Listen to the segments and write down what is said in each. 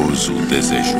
glorioso desejo.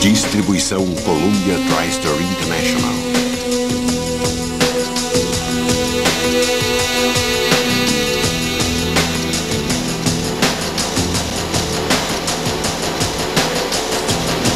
Distribuição Columbia TriStar International.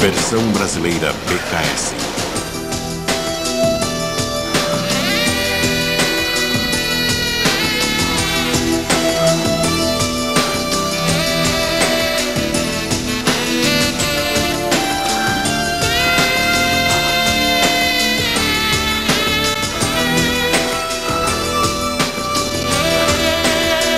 Versão brasileira BKS.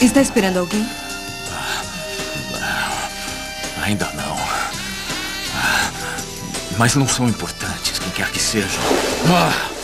Está esperando alguém? Ainda não. Mas não são importantes, quem quer que sejam. Ah!